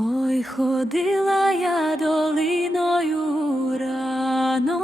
Ой, ходила я долиною рано,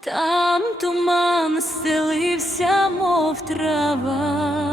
там туман стелився, мов трава,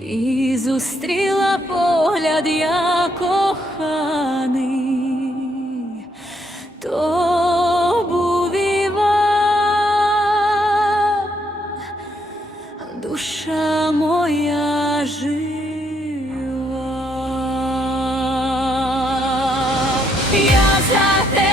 і зустріла погляд я коханий, Я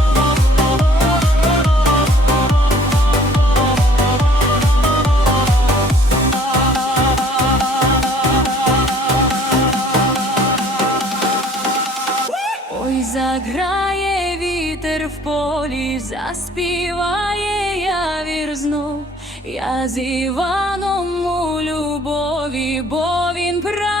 заграє вітер в полі, заспіває явір знов. Я з Іваном у любові, бо він правий.